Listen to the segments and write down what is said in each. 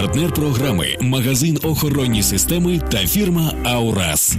Партнер програми магазин охоронні системи та фірма Аурас.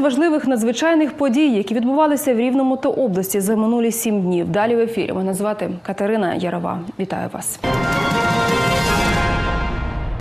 Важливих надзвичайних подій, які відбувалися в Рівному та області за минулі сім днів. Далі в ефірі мене звати Катерина Ярова. Вітаю вас.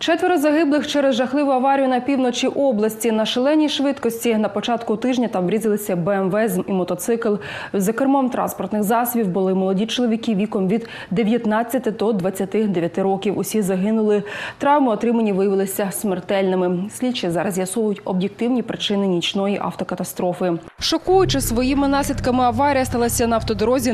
Четверо загиблих через жахливу аварію на півночі області на шаленій швидкості на початку тижня там врізалися БМВ і мотоцикл. За кермом транспортних засобів були молоді чоловіки віком від 19 до 29 років. Усі загинули. Травми отримані виявилися смертельними. Слідчі зараз з'ясовують об'єктивні причини нічної автокатастрофи. Шокуючи своїми наслідками, аварія сталася на автодорозі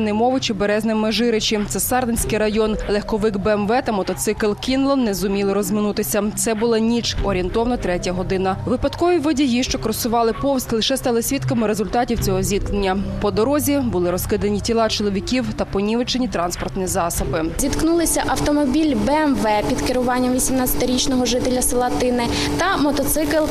Немовичі Березне Межиричі. Це Сардинський район. Легковик БМВ та мотоцикл Кінлон не зуміли розминутися. Це була ніч, орієнтовно третя година. Випадкові водії, що кросували повз, лише стали свідками результатів цього зіткнення. По дорозі були розкидані тіла чоловіків та понівечені транспортні засоби. Зіткнулися автомобіль БМВ під керуванням 18-річного жителя села Тине та мотоцикл,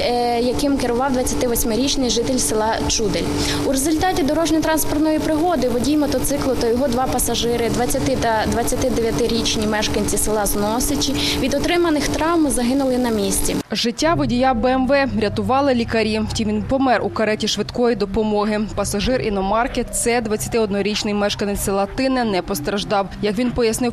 е, яким керував 28-річний житель села Чудель. У результаті дорожньо-транспортної пригоди водій мотоциклу та його два пасажири, 20 та 29-річні мешканці села Зносичі, від отриманих травм загинули на місці. Життя водія БМВ рятували лікарі. Втім, він помер у кареті швидкої допомоги. Пасажир іномарки, це 21-річний мешканець села Тине, не постраждав. Як він пояснив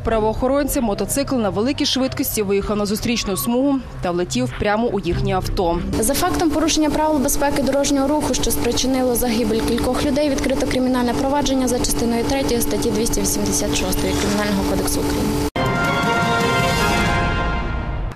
правоохоронцям, мотоцикл на великій швидкості виїхав на зустрічну смугу та влетів прямо у їхнє авто. За фактом порушення правил безпеки дорожнього руху, що спричинило загибель кількох людей, відкрито кримінальне провадження за частиною 3 статті 286 Кримінального кодексу України.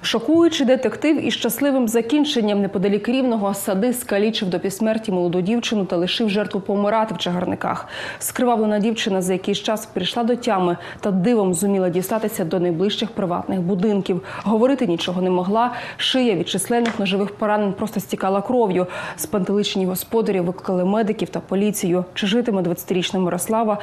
Шокуючий детектив із щасливим закінченням неподалік рівного сади скалічив до півсмерті молоду дівчину та лишив жертву помирати в чагарниках. Скривавлена дівчина за якийсь час прийшла до тями та дивом зуміла дістатися до найближчих приватних будинків. Говорити нічого не могла. Шия від численних ножових поранень просто стікала кров'ю. Спантеличені господарі викликали медиків та поліцію. Чи житиме 20-річна Мирослава?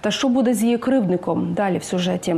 Та що буде з її кривдником? Далі в сюжеті.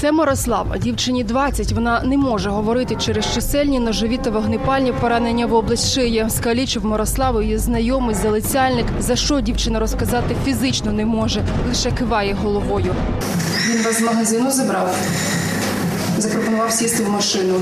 Це Мирослава. Дівчині 20. Вона не може говорити через чисельні ножові та вогнепальні поранення в область шиї. Скалічив Мирославу її знайомий залицяльник. За що дівчина розказати фізично не може, лише киває головою. Він вас з магазину забрав, запропонував сісти в машину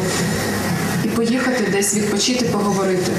і поїхати десь відпочити, поговорити.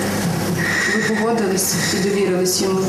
Ви погодились і довірились йому.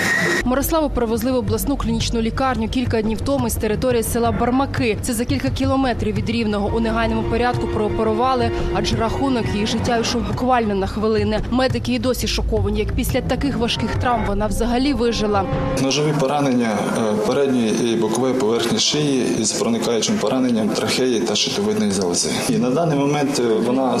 Мирославу привезли в обласну клінічну лікарню кілька днів тому з території села Бармаки. Це за кілька кілометрів від рівного. У негайному порядку прооперували, адже рахунок її життя йшов буквально на хвилини. Медики і досі шоковані, як після таких важких травм вона взагалі вижила. Ножові поранення е, передньої і бокової поверхні шиї із проникаючим пораненням трахеї та щитовидної залози. І на даний момент е, вона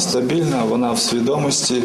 стабільна, вона в свідомості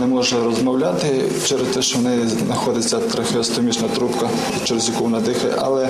не може розмовляти через те, що в неї знаходиться трахеостомічна трубка, через яку вона дихає, але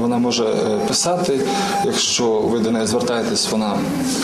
вона може е, писати. Якщо ви до неї звертаєтесь, вона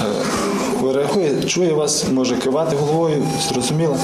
е, реагує, чує вас, може кивати головою, вона.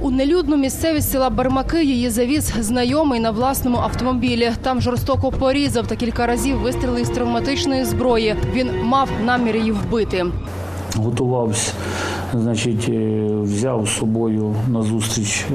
У нелюдну місцевість села Бармаки її завіз знайомий на власному автомобілі. Там жорстоко порізав та кілька разів вистрілив з травматичної зброї. Він мав намір її вбити. готувався, значить, е, взяв з собою на зустріч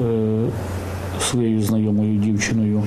своєю знайомою дівчиною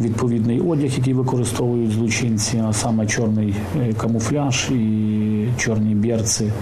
відповідний одяг, який використовують злочинці, а саме чорний е, камуфляж і чорні берці.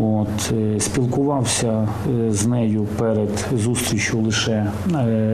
От, е, спілкувався е, з нею перед зустрічю лише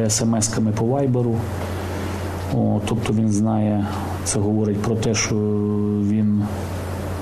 смс-ками по вайберу. Тобто він знає, це говорить про те, що він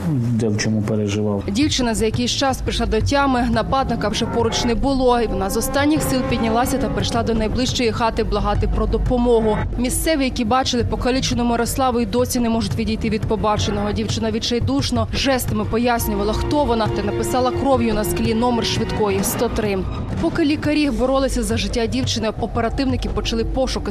де в чому переживав. Дівчина за якийсь час прийшла до тями. Нападника вже поруч не було. І вона з останніх сил піднялася та прийшла до найближчої хати благати про допомогу. Місцеві, які бачили покалічену Мирославу, й досі не можуть відійти від побаченого. Дівчина відчайдушно жестами пояснювала, хто вона, та написала кров'ю на склі номер швидкої 103. Поки лікарі боролися за життя дівчини, оперативники почали пошуки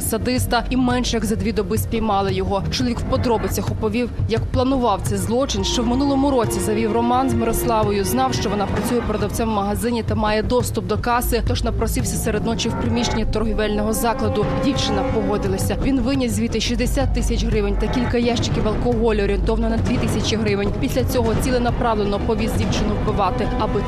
садиста і менше як за дві доби спіймали його. Чоловік в подробицях оповів, як планував цей злочин, що в минулому минулому році завів роман з Мирославою. Знав, що вона працює продавцем в магазині та має доступ до каси. Тож напросився серед ночі в приміщенні торгівельного закладу. Дівчина погодилася. Він виніс звідти 60 тисяч гривень та кілька ящиків алкоголю орієнтовно на 2 тисячі гривень. Після цього ціленаправлено повіз дівчину вбивати, аби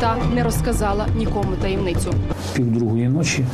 та не розказала нікому таємницю. Півдругої ночі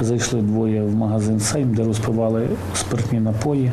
зайшли двоє в магазин Сейм, де розпивали спиртні напої.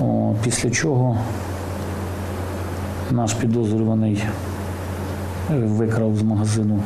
О, після чого наш підозрюваний е, викрав з магазину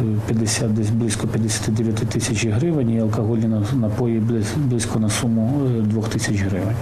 е, 50, десь близько 59 тисяч гривень і алкогольні напої близько на суму 2 тисяч гривень.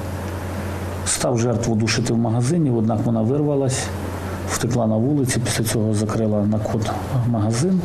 Став жертву душити в магазині, однак вона вирвалась, втекла на вулиці, після цього закрила на код магазин.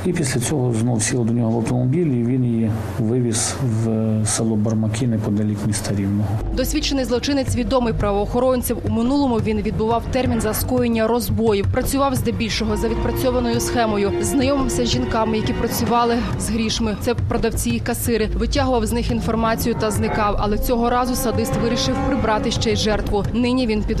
І після цього знов сіла до нього в автомобіль, і він її вивіз в село Бармаки неподалік міста Рівного. Досвідчений злочинець, відомий правоохоронців. У минулому він відбував термін за скоєння розбоїв. Працював здебільшого за відпрацьованою схемою. Знайомився з жінками, які працювали з грішми. Це продавці і касири. Витягував з них інформацію та зникав. Але цього разу садист вирішив прибрати ще й жертву. Нині він під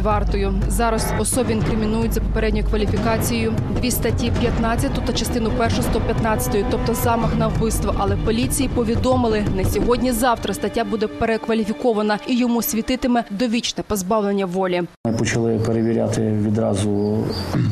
вартою. Зараз особі інкримінують за попередньою кваліфікацією дві статті 15 та частину першу 115, тобто замах на вбивство. Але поліції повідомили, не сьогодні-завтра стаття буде перекваліфікована і йому світитиме довічне позбавлення волі. Ми почали перевіряти відразу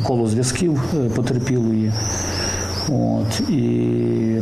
коло зв'язків е, потерпілої. От, і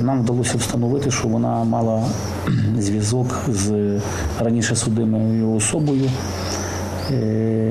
нам вдалося встановити, що вона мала зв'язок з раніше судимою особою. Е,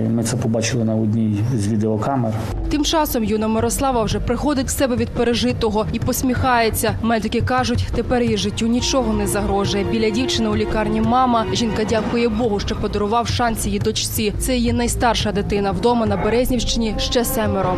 Ми це побачили на одній з відеокамер. Тим часом юна Мирослава вже приходить в себе від пережитого і посміхається. Медики кажуть, тепер її життю нічого не загрожує. Біля дівчини у лікарні мама. Жінка дякує Богу, що подарував шанс її дочці. Це її найстарша дитина. Вдома на Березнівщині ще семеро.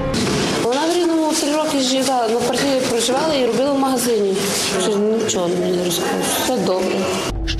Вона в рівному три роки жила, на квартирі проживала і робила в магазині. Нічого не розказує. Все добре.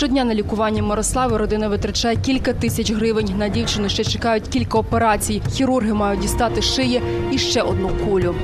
Щодня на лікування Мирослави родина витрачає кілька тисяч гривень. На дівчину ще чекають кілька операцій. Хірурги мають дістати шиї і ще одну кулю.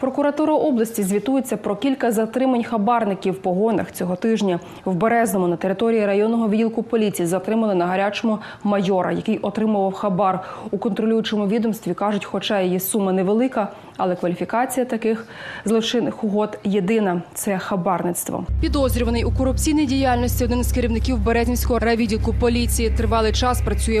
Прокуратура області звітується про кілька затримань хабарників в погонах цього тижня. В Березному на території районного відділку поліції затримали на гарячому майора, який отримував хабар. У контролюючому відомстві кажуть, хоча її сума невелика, але кваліфікація таких злочинних угод єдина це хабарництво. Підозрюваний у корупційній діяльності один з керівників Березнівського райвідділку поліції тривалий час працює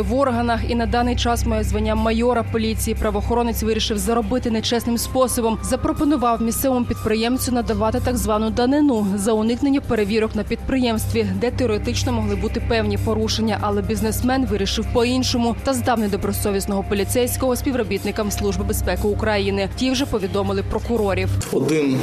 в органах і на даний час має звання майора поліції. Правоохоронець вирішив заробити нечесним способом. Запропонував місцевому підприємцю надавати так звану данину за уникнення перевірок на підприємстві, де теоретично могли бути певні порушення. Але бізнесмен вирішив по-іншому та здав недобросовісного поліцейського співробітникам Служби безпеки України. Ті вже повідомили прокурорів. Один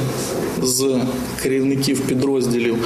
з керівників підрозділів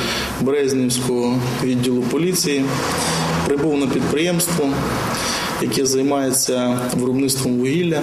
Березнівського відділу поліції прибув на підприємство, яке займається виробництвом вугілля,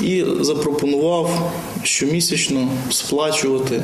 і запропонував щомісячно сплачувати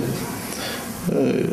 е,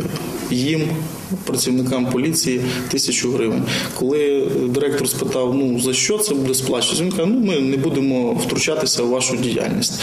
їм, працівникам поліції, тисячу гривень. Коли директор спитав, ну за що це буде сплачувати, він каже, ну ми не будемо втручатися в вашу діяльність.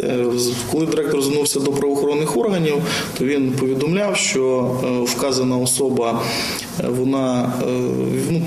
Е, Коли директор звернувся до правоохоронних органів, то він повідомляв, що е, вказана особа вона е, ну,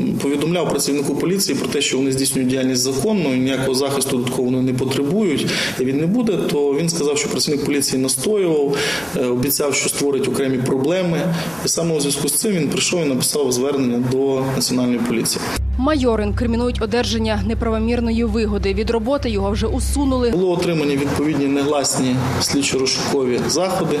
повідомляв працівнику поліції про те, що вони здійснюють діяльність законно, ніякого захисту додатково вони не потребують. І він не буде, то він сказав, що працівник поліції настоював, е, обіцяв, що створить окремі проблеми. І саме у зв'язку з цим він прийшов і написав звернення до національної поліції. Майор інкримінують одержання неправомірної вигоди. Від роботи його вже усунули. Було отримані відповідні негласні слідчо-розшукові заходи,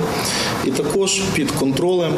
і також під контролем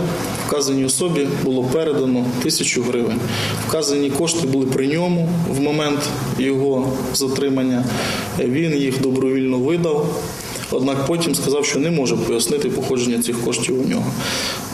вказаній особі було передано тисячу гривень. Вказані кошти були при ньому в момент його затримання. Він їх добровільно видав. Однак потім сказав, що не може пояснити походження цих коштів у нього.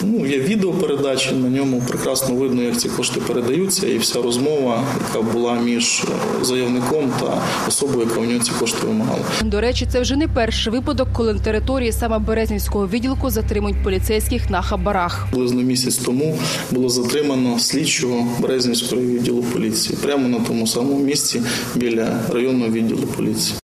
Ну, є відеопередачі, на ньому прекрасно видно, як ці кошти передаються, і вся розмова, яка була між е, заявником та особою, яка у нього ці кошти вимагала. До речі, це вже не перший випадок, коли на території саме Березнівського відділку затримують поліцейських на хабарах. Приблизно місяць тому було затримано слідчого Березнівського відділу поліції прямо на тому самому місці біля районного відділу поліції.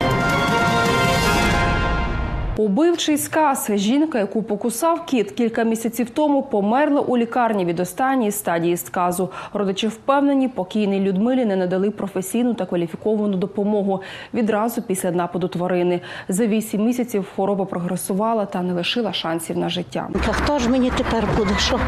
Убивчий сказ. Жінка, яку покусав кіт кілька місяців тому, померла у лікарні від останньої стадії сказу. Родичі впевнені, покійній Людмилі не надали професійну та кваліфіковану допомогу відразу після нападу тварини. За вісім місяців хвороба прогресувала та не лишила шансів на життя. Хто ж мені тепер буде що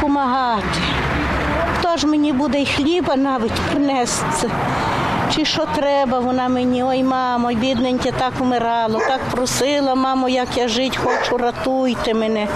помагати? Хто ж мені буде й хліба навіть принести? Чи що треба вона мені? Ой, мамо, бідненьке, так вмирало, так просила, мамо, як я жити хочу, ратуйте мене.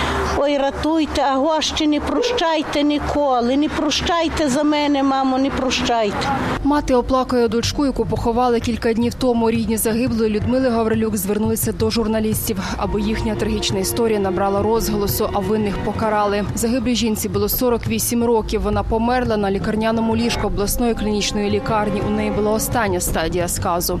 Ой, ратуйте, а гощі не прощайте ніколи, не прощайте за мене, мамо, не прощайте. Мати оплакує дочку, яку поховали кілька днів тому. Рідні загиблої Людмили Гаврилюк звернулися до журналістів, аби їхня трагічна історія набрала розголосу, а винних покарали. Загиблій жінці було 48 років. Вона померла на лікарняному ліжку обласної клінічної лікарні. У неї була остання стадія сказу.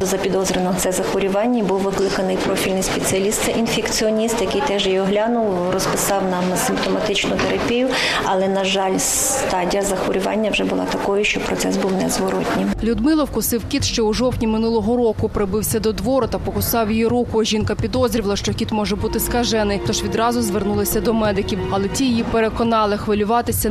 Запідозрено це захворювання був викликаний профільний спеціаліст, інфекціоніст, який теж її оглянув, розписав нам на симптоматичну терапію. Але на жаль, стадія захворювання вже була такою, що процес був незворотнім. Людмилу вкусив кіт ще у жовтні минулого року. Прибився до двору та покусав її руку. Жінка підозрювала, що кіт може бути скажений, тож відразу звернулися до медиків. Але ті її переконали, хвилюватися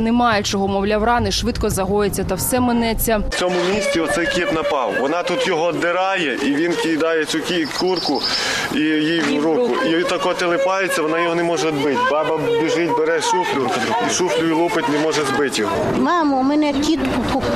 немає чого. Мовляв, рани швидко загоїться та все минеться. В цьому місці оцей кіт напав. Вона тут його дирає, і він кидає цю кі- курку і їй в руку. І тако телепається, вона його не може збити. Баба біжить, бере шуфлю, і шуфлю і лупить, не може збити його. Мамо, мене кіт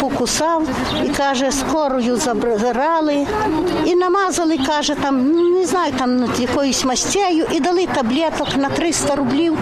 покусав і каже, скорою забрали і намазали, каже, там, ну, не знаю, там ну, якоюсь мастею, і дали таблеток на 300 рублів,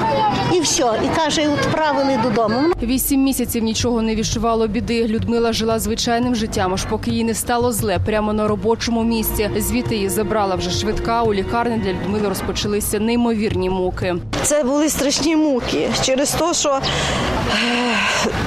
і все. І каже, відправили додому. Вісім місяців нічого не відчувало біди. Людмила жила звичайним життям, аж поки їй не стало зле прямо на робочому місці. Звідти її забрала вже швидка. У лікарні для Людмили розпочалися неймовірні муки. Це були страшні муки через те, що е,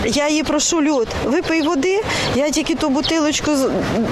я її прошу люд, випий води, я тільки ту бутилочку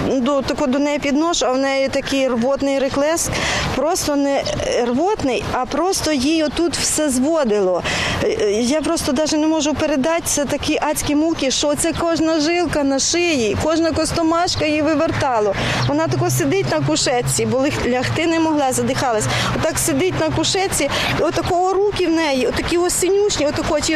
до, тако до неї підношу, а в неї такий рвотний реклес, просто не рвотний, а просто їй отут все зводило. Е, Я просто навіть не можу передати, це такі адські муки, що це кожна жилка на шиї, кожна костомашка її вивертало. Вона тако сидить на кушетці, бо лягти не могла, задихалась. Отак сидить на кушетці, отакого руки в неї, отакі ось синюшні, отако ті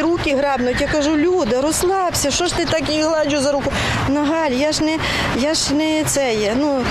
руки грабнуть. Я кажу, Люда, розслабся, що ж ти так її гладжу за руку? Нагаль, я ж не, я ж не це є, ну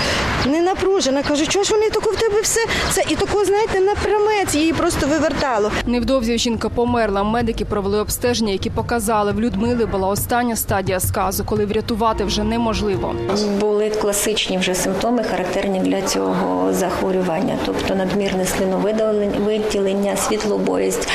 не напружена. Кажу, чого ж вони тако в тебе все це і тако, знаєте, напрямець її просто вивертало. Невдовзі жінка померла. Медики провели обстеження, які показали, в Людмили була остання стадія сказу, коли врятувати вже неможливо. Були класичні вже симптоми, характерні для цього захворювання, тобто надмірне слиновиділення, світлобоязнь, е,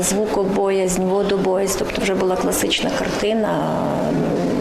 звукобоязнь, водобоязнь, тобто вже була класична картина,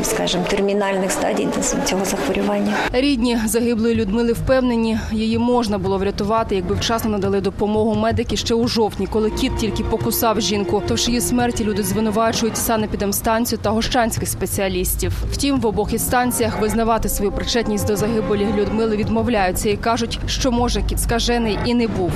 е, скажімо, термінальних стадій цього захворювання. Рідні загиблої Людмили впевнені, її можна було врятувати, якби вчасно надали допомогу медики ще у жовтні, коли кіт тільки покусав жінку. Тож її смерті люди звинувачують санепідемстанцію та гощанських спеціалістів. Втім, в обох інстанціях визнавати свою причетність до загибелі Людмили відмовляються і кажуть, що може кіт скажений і не був.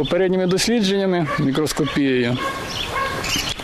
Попередніми дослідженнями мікроскопією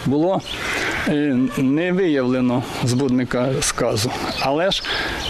було не виявлено збудника сказу, але ж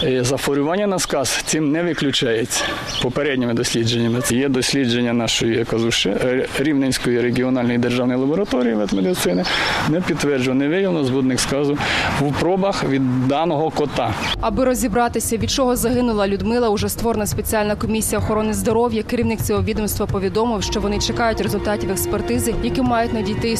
е, захворювання на сказ цим не виключається. Попередніми дослідженнями є дослідження нашої я кажу, е, Рівненської регіональної державної лабораторії ветмедицини, не підтверджено, не виявлено збудник сказу в пробах від даного кота. Аби розібратися, від чого загинула Людмила, уже створена спеціальна комісія охорони здоров'я. Керівник цього відомства повідомив, що вони чекають результатів експертизи, які мають надійти із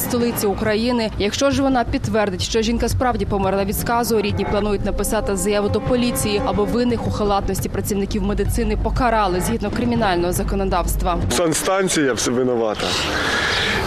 столиці України. Якщо ж вона підтвердить, що жінка справді померла від сказу, рідні планують написати заяву до поліції, аби винних у халатності працівників медицини покарали згідно кримінального законодавства. Санстанція все винувата.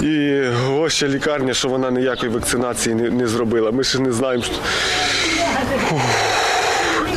І гоща лікарня, що вона ніякої вакцинації не, не зробила. Ми ще не знаємо. Що...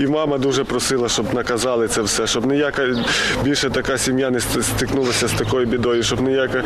І мама дуже просила, щоб наказали це все, щоб ніяка більше така сім'я не стикнулася з такою бідою, щоб ніяка,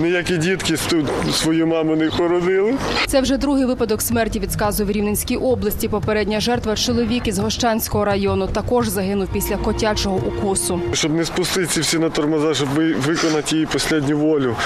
ніякі дітки тут свою маму не хоронили. Це вже другий випадок смерті від сказу в Рівненській області. Попередня жертва чоловік із Гощанського району також загинув після котячого укусу. Щоб не спуститися всі на тормоза, щоб виконати її останню волю,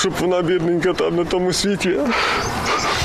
щоб вона бідненька там на тому світі.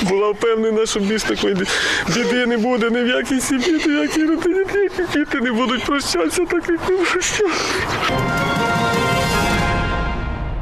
Була впевнена, що більш такої біди не буде ні в якій сім'ї, ні в якій родині, діти не будуть прощатися, так як ми прощали.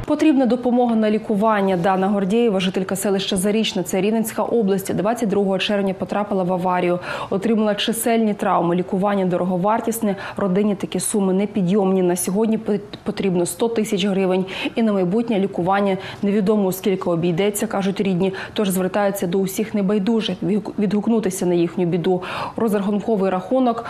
Потрібна допомога на лікування. Дана Гордєєва, жителька селища Зарічне, це Рівненська область, 22 червня потрапила в аварію. Отримала чисельні травми. Лікування дороговартісне. Родині такі суми непідйомні. На сьогодні потрібно 100 тисяч гривень. І на майбутнє лікування невідомо скільки обійдеться, кажуть рідні. Тож звертаються до усіх небайдужих відгукнутися на їхню біду. Розрахунковий рахунок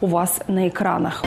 у вас на екранах.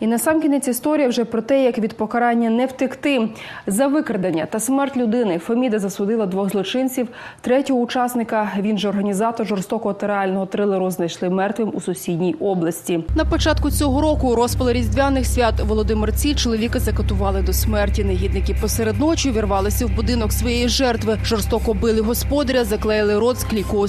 І на сам кінець історія вже про те, як від покарання не втекти за викрадення та смерть людини. Феміда засудила двох злочинців. Третього учасника він же організатор жорстокого тереального трилеру знайшли мертвим у сусідній області. На початку цього року розпали різдвяних свят Володимирці чоловіка закатували до смерті. Негідники посеред ночі вірвалися в будинок своєї жертви. Жорстоко били господаря, заклеїли рот склійкою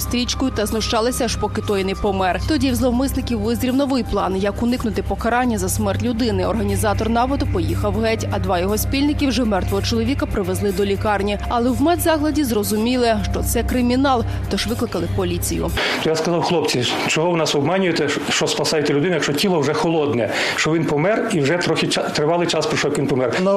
стрічкою та знущалися, аж поки той не помер. Тоді в зловмисників визрів новий план, як уникнути покарання за смерть людини. Організатор нападу поїхав геть, а два його спільники вже мертвого чоловіка привезли до лікарні. Але в медзакладі зрозуміли, що це кримінал, тож викликали поліцію. Я сказав, хлопці, чого ви нас обманюєте, що спасаєте людину, якщо тіло вже холодне, що він помер і вже трохи тривалий час пройшов, як він помер. На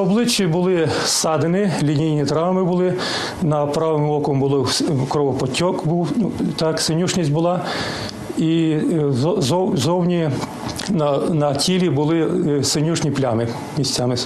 обличчі були ссадини, лінійні травми були. На правому оком було кровопотьок, був ну, так, синюшність була. І е, зовні на на тілі були е, синюшні плями місцями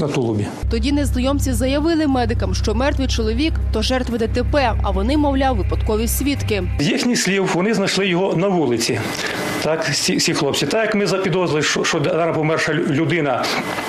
на тулубі. Тоді незнайомці заявили медикам, що мертвий чоловік то жертви ДТП, а вони, мовляв, випадкові свідки. З їхніх слів вони знайшли його на вулиці. Так, всі хлопці, так як ми запідозрили, що що дана померша людина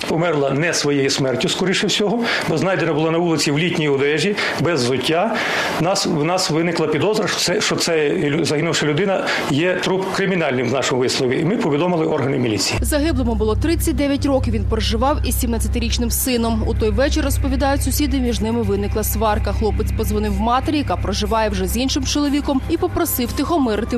померла не своєю смертю, скоріше всього, бо знайдена була на вулиці в літній одежі без взуття. Нас в нас виникла підозра, що це що це загинувша людина є труп кримінальним в нашому вислові. І ми повідомили органи міліції. Загиблому було 39 років. Він проживав із 17-річним сином. У той вечір розповідають сусіди. Між ними виникла сварка. Хлопець позвонив матері, яка проживає вже з іншим чоловіком, і попросив тихомирити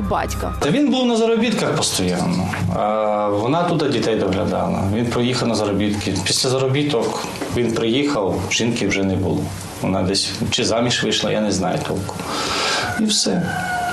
батька. Та він був на заробітках постійно. Вона туди дітей доглядала. Він проїхав на заробітки. Після заробіток він приїхав, жінки вже не було. Вона десь чи заміж вийшла, я не знаю толку. І все.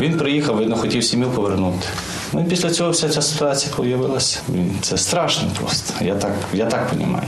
Він приїхав, видно, хотів сім'ю повернути. Ну і після цього вся ця ситуація з'явилася. Це страшно просто. Я так я так розумію.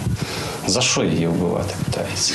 За що її вбивати питається?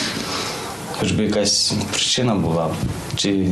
Хоч би якась причина була. Чи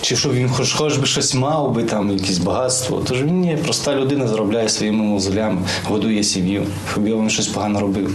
чи щоб він хоч хоч би щось мав би там, якесь багатство. Тож він ні, проста людина заробляє своїми мозолями, годує сім'ю. Щоб я він щось погано робив.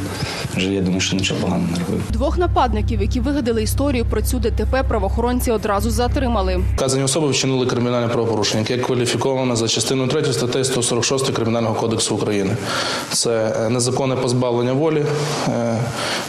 Вже я думаю, що нічого поганого не робив. Двох нападників, які вигадали історію про цю ДТП, правоохоронці одразу затримали. Вказані особи вчинили кримінальне правопорушення, яке кваліфіковано за частиною 3 статті 146 кримінального кодексу України. Це е, незаконне позбавлення волі е,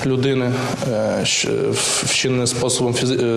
людини, е, вчинене способом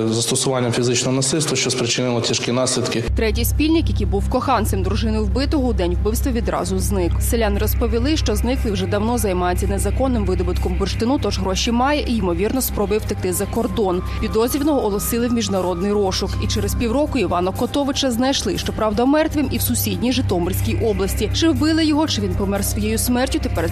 застосуванням фізичного насильства, що спричинило отримало тяжкі наслідки. Третій спільник, який був коханцем дружини вбитого, у день вбивства відразу зник. Селяни розповіли, що зниклий вже давно займається незаконним видобутком бурштину, тож гроші має і ймовірно спробує втекти за кордон. Підозрюваного оголосили в міжнародний розшук. І через півроку Івана Котовича знайшли, щоправда, мертвим і в сусідній Житомирській області. Чи вбили його, чи він помер своєю смертю? Тепер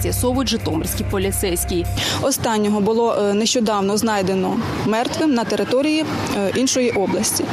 з'ясовують Житомирські поліцейські. Останнього було е, нещодавно знайдено мертвим на території е, іншої області.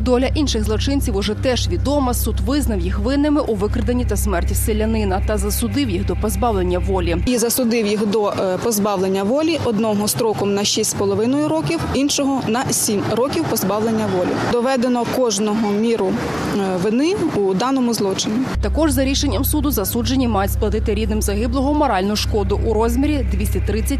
Доля інших злочинців уже теж відома. Суд визнав їх винними у викраденні та смерті селянина та засудив їх до позбавлення волі. І засудив їх до е, позбавлення волі одного строком на 6,5 років, іншого на 7 років позбавлення волі. Доведено кожного міру е, вини у даному злочині. Також за рішенням суду засуджені мають сплатити рідним загиблого моральну шкоду у розмірі 230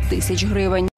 тисяч гривень.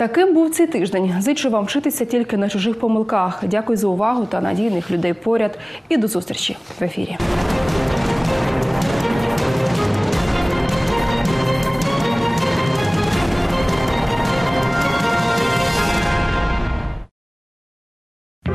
Таким був цей тиждень. Зичу вам вчитися тільки на чужих помилках. Дякую за увагу та надійних людей поряд. І до зустрічі в ефірі.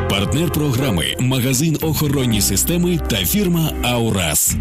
Партнер програми, магазин охоронні системи та фірма Аурас.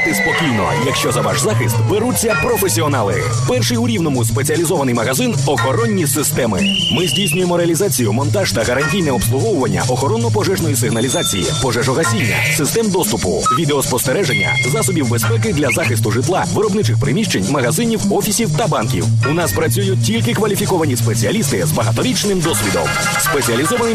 Спати спокійно, якщо за ваш захист беруться професіонали. Перший у рівному спеціалізований магазин охоронні системи. Ми здійснюємо реалізацію, монтаж та гарантійне обслуговування охоронно-пожежної сигналізації, пожежогасіння, систем доступу, відеоспостереження, засобів безпеки для захисту житла, виробничих приміщень, магазинів, офісів та банків. У нас працюють тільки кваліфіковані спеціалісти з багаторічним досвідом. Спеціалізований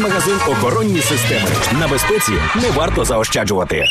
магазин охоронні системи. На безпеці не варто заощаджувати.